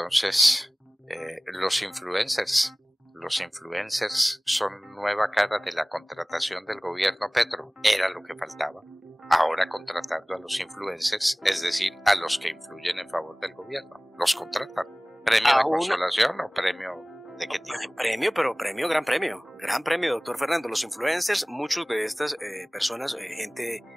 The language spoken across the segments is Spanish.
entonces, eh, los influencers, los influencers son nueva cara de la contratación del gobierno Petro. Era lo que faltaba. Ahora contratando a los influencers, es decir, a los que influyen en favor del gobierno. Los contratan. ¿Premio de consolación o premio de qué tipo? Premio, pero premio, gran premio. Gran premio, doctor Fernando. Los influencers, muchos de estas eh, personas, eh, gente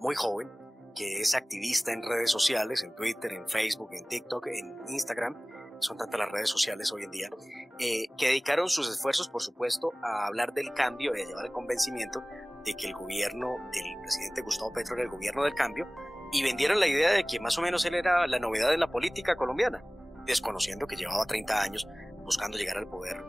muy joven, que es activista en redes sociales, en Twitter, en Facebook, en TikTok, en Instagram, son tantas las redes sociales hoy en día, eh, que dedicaron sus esfuerzos, por supuesto, a hablar del cambio y a llevar el convencimiento de que el gobierno del presidente Gustavo Petro era el gobierno del cambio y vendieron la idea de que más o menos él era la novedad en la política colombiana, desconociendo que llevaba 30 años buscando llegar al poder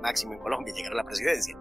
máximo en Colombia, llegar a la presidencia.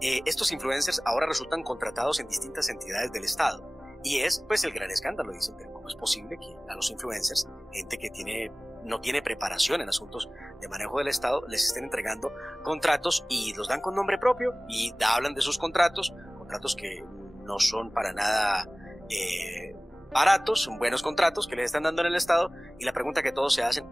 Eh, estos influencers ahora resultan contratados en distintas entidades del Estado. Y es pues el gran escándalo, dicen, pero ¿cómo es posible que a los influencers, gente que tiene no tiene preparación en asuntos de manejo del Estado, les estén entregando contratos y los dan con nombre propio y hablan de sus contratos, contratos que no son para nada eh, baratos, son buenos contratos que les están dando en el Estado y la pregunta que todos se hacen,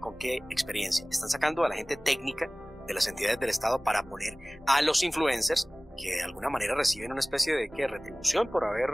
¿con qué experiencia? Están sacando a la gente técnica de las entidades del Estado para poner a los influencers que de alguna manera reciben una especie de ¿qué? retribución por haber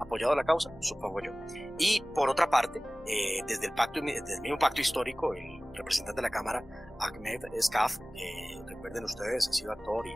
apoyado la causa, supongo yo. Y por otra parte, eh, desde, el pacto, desde el mismo pacto histórico, el representante de la Cámara, Ahmed Skaf, eh, recuerden ustedes, ha sido actor y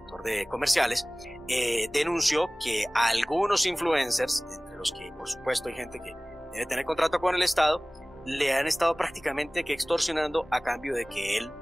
actor de comerciales, eh, denunció que algunos influencers, entre los que por supuesto hay gente que debe tener contrato con el Estado, le han estado prácticamente que extorsionando a cambio de que él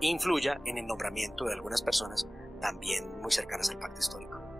influya en el nombramiento de algunas personas también muy cercanas al pacto histórico.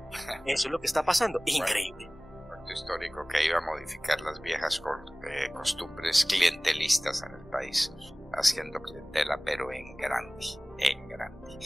Eso es lo que está pasando. Increíble. pacto histórico que iba a modificar las viejas eh, costumbres clientelistas en el país, haciendo clientela, pero en grande, en grande.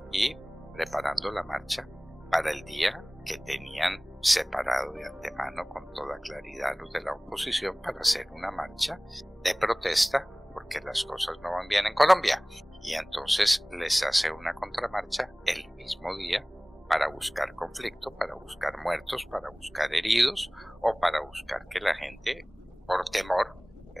Y preparando la marcha para el día que tenían separado de antemano con toda claridad los de la oposición para hacer una marcha de protesta porque las cosas no van bien en Colombia. Y entonces les hace una contramarcha el mismo día para buscar conflicto, para buscar muertos, para buscar heridos o para buscar que la gente, por temor, eh,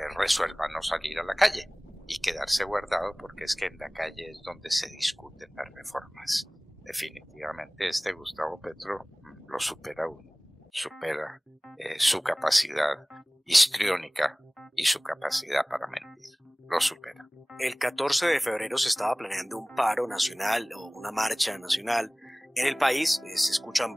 resuelva no salir a la calle y quedarse guardado porque es que en la calle es donde se discuten las reformas. Definitivamente este Gustavo Petro mm, lo supera uno, supera eh, su capacidad histriónica y su capacidad para mentir. Lo supera. El 14 de febrero se estaba planeando un paro nacional o una marcha nacional en el país eh, se escuchan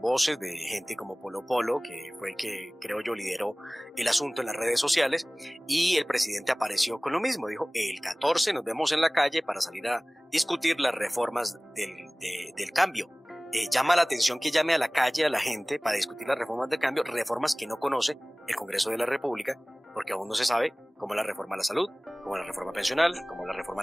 voces de gente como Polo Polo, que fue el que creo yo lideró el asunto en las redes sociales, y el presidente apareció con lo mismo, dijo, el 14 nos vemos en la calle para salir a discutir las reformas del, cambio. Eh, llama la atención que llame a la calle a la gente para discutir las reformas del cambio, reformas que no conoce el Congreso de la República, porque aún no se sabe cómo la reforma a la salud, cómo la reforma pensional, cómo la reforma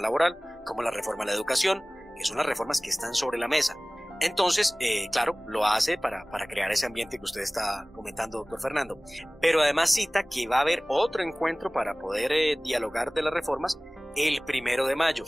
laboral, cómo la reforma a la educación, que son las reformas que están sobre la mesa. Entonces, eh, claro, lo hace para, para, crear ese ambiente que usted está comentando, doctor Fernando. Pero además cita que va a haber otro encuentro para poder eh, dialogar de las reformas el primero de mayo.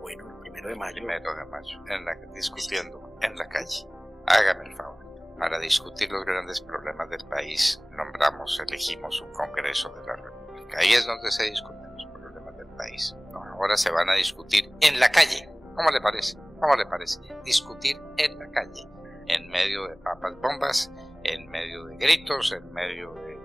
Bueno, el primero de mayo. Primero de mayo, en la, discutiendo en la calle. Hágame el favor. Para discutir los grandes problemas del país, nombramos, elegimos un Congreso de la República. Ahí es donde se discuten los problemas del país. ahora se van a discutir en la calle. ¿Cómo le parece? ¿Cómo le parece? Discutir en la calle, en medio de papas bombas, en medio de gritos, en medio de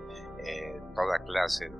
eh, toda clase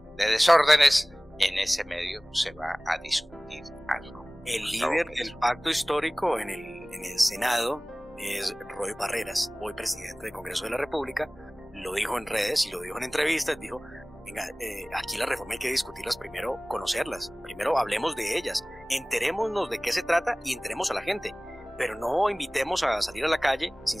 de desórdenes, en ese medio se va a discutir algo. El líder del pacto histórico en el, en el Senado es Roy Barreras, hoy presidente del Congreso de la República, lo dijo en redes y lo dijo en entrevistas, dijo, venga, eh, aquí la reforma hay que discutirlas primero, conocerlas, primero hablemos de ellas, enterémonos de qué se trata y enteremos a la gente, pero no invitemos a salir a la calle sin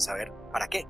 saber para qué.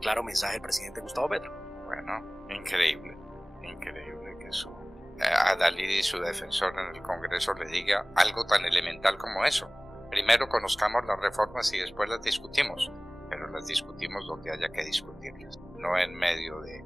Claro mensaje del presidente Gustavo Petro. Bueno, increíble, increíble que su eh, Adalid y su defensor en el Congreso le diga algo tan elemental como eso. Primero conozcamos las reformas y después las discutimos, pero las discutimos donde haya que discutirlas, no en medio de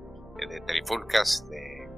trifulcas, de,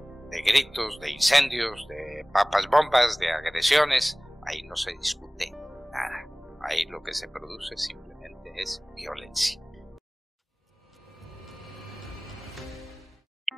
gritos, de incendios, de papas bombas, de agresiones. Ahí no se discute nada. Ahí lo que se produce simplemente es violencia.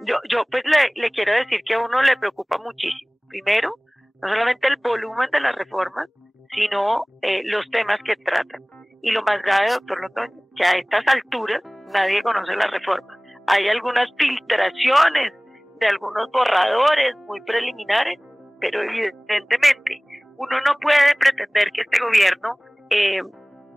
Yo, yo pues le, quiero decir que a uno le preocupa muchísimo. Primero, no solamente el volumen de las reformas, sino eh, los temas que tratan. Y lo más grave, doctor Londoño, que a estas alturas nadie conoce la reforma. Hay algunas filtraciones de algunos borradores muy preliminares, pero evidentemente uno no puede pretender que este gobierno eh,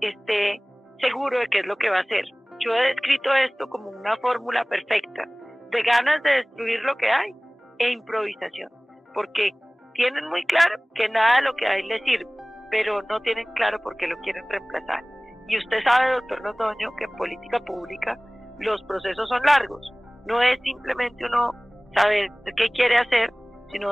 esté seguro de qué es lo que va a hacer. Yo he descrito esto como una fórmula perfecta de ganas de destruir lo que hay e improvisación, porque tienen muy claro que nada de lo que hay les sirve, pero no tienen claro por qué lo quieren reemplazar. Y usted sabe, doctor Londoño, que en política pública los procesos son largos. No es simplemente uno saber qué quiere hacer, sino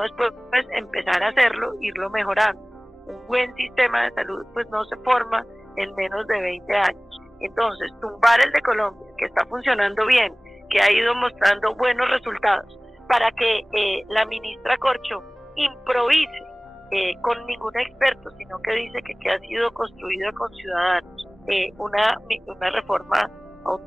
después pues, empezar a hacerlo, irlo mejorando. Un buen sistema de salud pues no se forma en menos de 20 años. Entonces, tumbar el de Colombia, que está funcionando bien, que ha ido mostrando buenos resultados, para que eh, la ministra Corcho improvise eh, con ningún experto, sino que dice que, que ha sido construido con ciudadanos eh, una, una reforma a un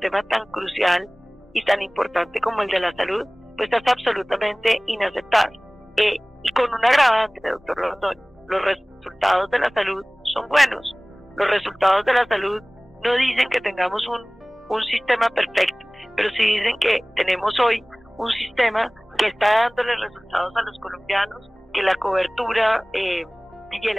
tema tan crucial y tan importante como el de la salud, pues es absolutamente inaceptable. Eh, y con un agravante, doctor Rondón, los resultados de la salud son buenos. Los resultados de la salud no dicen que tengamos un, un sistema perfecto, pero sí dicen que tenemos hoy un sistema que está dándole resultados a los colombianos, que la cobertura eh, y el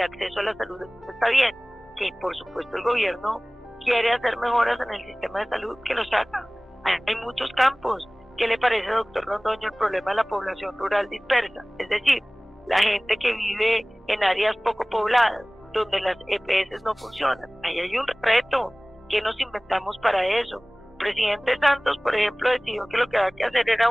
acceso a la salud está bien, que por supuesto el gobierno quiere hacer mejoras en el sistema de salud, que lo saca. Hay muchos campos. ¿Qué le parece, doctor Londoño, el problema de la población rural dispersa? Es decir, la gente que vive en áreas poco pobladas, donde las EPS no funcionan. Ahí hay un reto. ¿Qué nos inventamos para eso? El presidente Santos, por ejemplo, decidió que lo que había que hacer era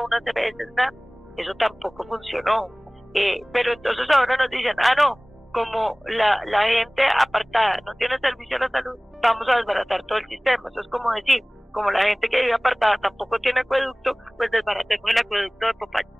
unas EPS grandes. Eso tampoco funcionó. Eh, pero entonces ahora nos dicen, ah, no, como la, la gente apartada no tiene servicio a la salud, vamos a desbaratar todo el sistema. Eso es como decir, como la gente que vive apartada tampoco tiene acueducto, pues desbaratemos el acueducto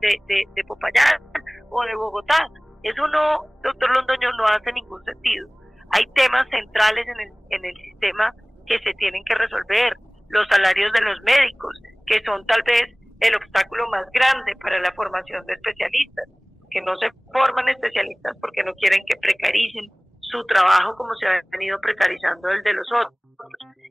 de, de, de, Popayán o de Bogotá. Eso no, doctor Londoño, no hace ningún sentido. Hay temas centrales en el, en el sistema que se tienen que resolver. Los salarios de los médicos, que son tal vez el obstáculo más grande para la formación de especialistas que no se forman especialistas porque no quieren que precaricen su trabajo como se ha venido precarizando el de los otros.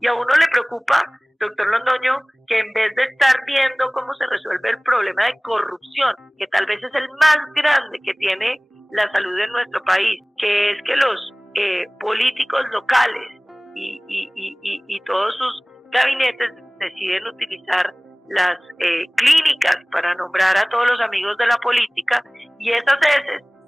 Y a uno le preocupa, doctor Londoño, que en vez de estar viendo cómo se resuelve el problema de corrupción, que tal vez es el más grande que tiene la salud en nuestro país, que es que los eh, políticos locales y, y todos sus gabinetes deciden utilizar las eh, clínicas para nombrar a todos los amigos de la política y esas veces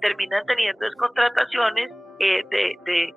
terminan teniendo descontrataciones eh, de,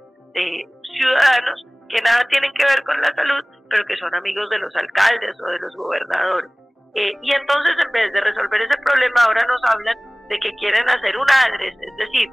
ciudadanos que nada tienen que ver con la salud, pero que son amigos de los alcaldes o de los gobernadores. Eh, y entonces en vez de resolver ese problema ahora nos hablan de que quieren hacer un adres, es decir,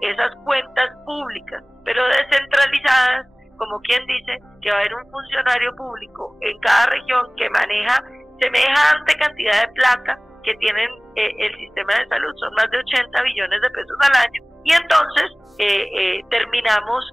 esas cuentas públicas, pero descentralizadas, como quien dice que va a haber un funcionario público en cada región que maneja semejante cantidad de plata que tienen eh, el sistema de salud, son más de 80 billones de pesos al año, y entonces eh, eh, terminamos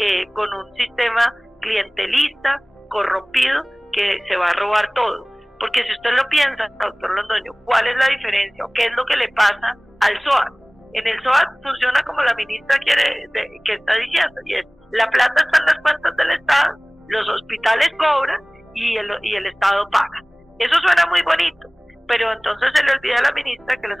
con un sistema clientelista, corrompido, que se va a robar todo. Porque si usted lo piensa, doctor Londoño, ¿cuál es la diferencia o qué es lo que le pasa al SOAT? En el SOAT funciona como la ministra quiere que está diciendo, y es, la plata está en las cuentas del Estado, los hospitales cobran y el, y el Estado paga. Eso suena muy bonito, pero entonces se le olvida a la ministra que los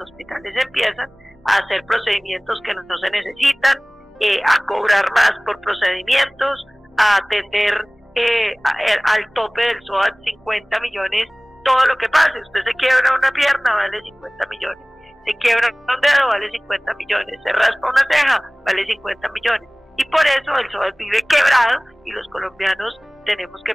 hospitales empiezan a hacer procedimientos que no, se necesitan, eh, a cobrar más por procedimientos, a atender eh, al tope del SOAT 50 millones, todo lo que pase. Usted se quiebra una pierna, vale 50 millones. Se quiebra un dedo, vale 50 millones. Se raspa una ceja, vale 50 millones. Y por eso el SOAT vive quebrado y los colombianos tenemos que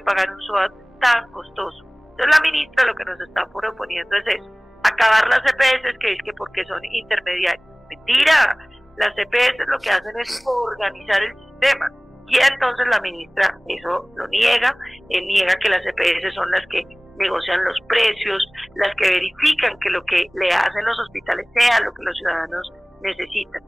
pagar un SOAT tan costoso. Entonces la ministra lo que nos está proponiendo es eso, acabar las EPS que es que porque son intermediarios. Mentira, las EPS lo que hacen es organizar el sistema. Y entonces la ministra eso lo niega, él niega que las EPS son las que negocian los precios, las que verifican que lo que le hacen los hospitales sea lo que los ciudadanos necesitan.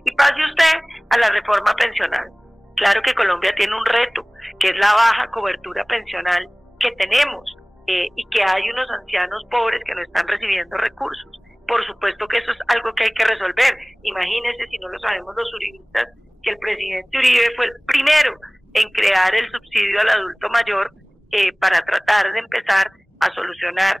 Y pase usted a la reforma pensional. Claro que Colombia tiene un reto, que es la baja cobertura pensional que tenemos. Eh, y que hay unos ancianos pobres que no están recibiendo recursos. Por supuesto que eso es algo que hay que resolver imagínense si no lo sabemos los uribistas, que el presidente Uribe fue el primero en crear el subsidio al adulto mayor eh, para tratar de empezar a solucionar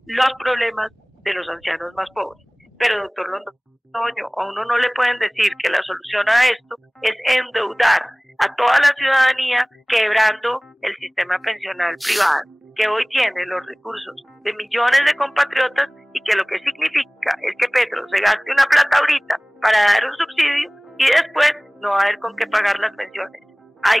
los problemas de los ancianos más pobres. Pero, doctor Londoño, a uno no le pueden decir que la solución a esto es endeudar a toda la ciudadanía quebrando el sistema pensional privado, que hoy tiene los recursos de millones de compatriotas y que lo que significa es que Petro se gaste una plata ahorita para dar un subsidio y después no va a haber con qué pagar las pensiones. Hay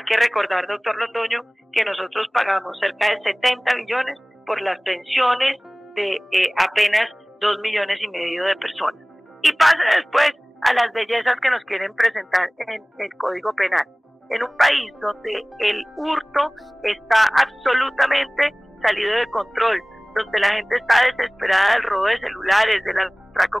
que recordar, doctor Londoño, que nosotros pagamos cerca de 70 millones por las pensiones de eh, apenas 2 millones y medio de personas. Y pasa después a las bellezas que nos quieren presentar en el Código Penal. En un país donde el hurto está absolutamente salido de control, donde la gente está desesperada del robo de celulares, del atraco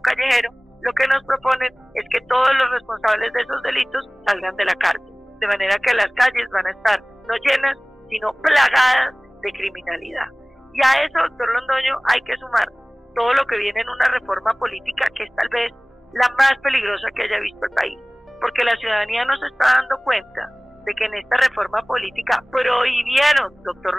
callejero, lo que nos proponen es que todos los responsables de esos delitos salgan de la cárcel. De manera que las calles van a estar no llenas, sino plagadas de criminalidad. Y a eso, doctor Londoño, hay que sumar todo lo que viene en una reforma política que es tal vez la más peligrosa que haya visto el país. Porque la ciudadanía no se está dando cuenta de que en esta reforma política prohibieron, doctor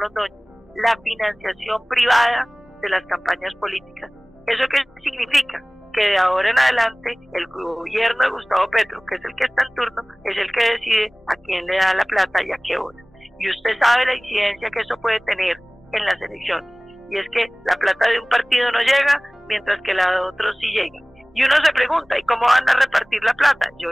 Londoño, la financiación privada de las campañas políticas. ¿Eso qué significa? Que de ahora en adelante el gobierno de Gustavo Petro, que es el que está en turno, es el que decide a quién le da la plata y a qué hora. Y usted sabe la incidencia que eso puede tener en las elecciones. Y es que la plata de un partido no llega, mientras que la de otro sí llega. Y uno se pregunta, ¿y cómo van a repartir la plata? Yo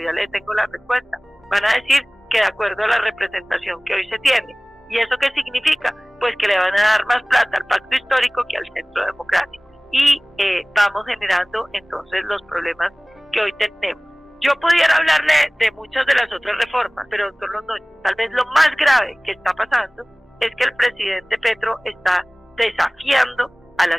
ya le tengo la respuesta. Van a decir que de acuerdo a la representación que hoy se tiene. ¿Y eso qué significa? Pues que le van a dar más plata al pacto histórico que al centro democrático. Y eh, vamos generando entonces los problemas que hoy tenemos. Yo pudiera hablarle de muchas de las otras reformas, pero doctor Londoño, tal vez lo más grave que está pasando es que el presidente Petro está desafiando a la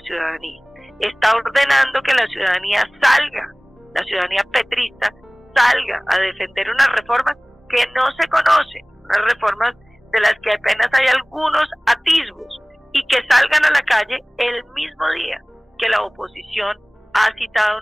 ciudadanía. Está ordenando que la ciudadanía salga, la ciudadanía petrista salga a defender unas reformas que no se conocen, unas reformas de las que apenas hay algunos atisbos y que salgan a la calle el mismo día que la oposición ha citado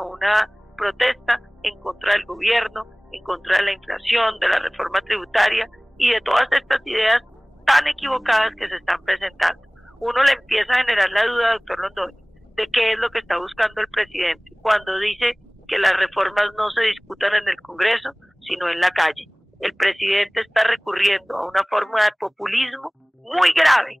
una, protesta en contra del gobierno, en contra de la inflación, de la reforma tributaria y de todas estas ideas tan equivocadas que se están presentando. Uno le empieza a generar la duda, doctor Londoño, de qué es lo que está buscando el presidente cuando dice que las reformas no se discutan en el Congreso, sino en la calle. El presidente está recurriendo a una forma de populismo muy grave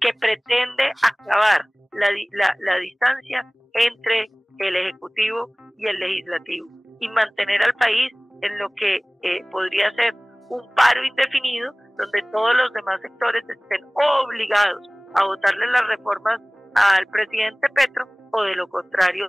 que pretende acabar la, la, distancia entre el Ejecutivo y el Legislativo y mantener al país en lo que eh, podría ser un paro indefinido donde todos los demás sectores estén obligados a votarle las reformas al presidente Petro o de lo contrario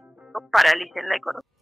paralicen la economía.